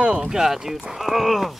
Oh god, dude. Oh.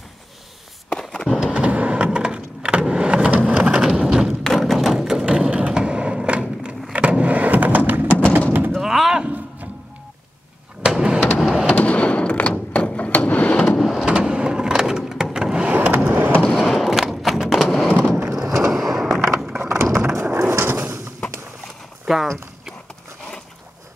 Gone.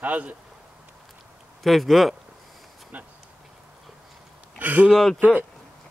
How's it? Tastes good. Nice. Do another trick.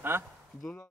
Huh? Do another-